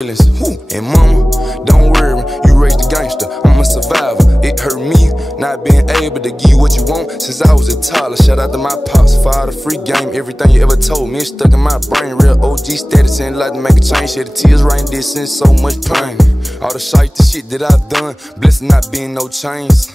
feelings. And mama, don't worry, you raised a gangster. I'm a survivor. It hurt me not being able to give you what you want since I was a toddler. Shout out to my pops for the free game. Everything you ever told me is stuck in my brain. Real OG status ain't like to make a change. Shed the tears right this since so much pain. All the shite, the shit that I've done. Blessed not being no chains.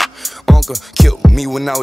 Uncle killed me when I was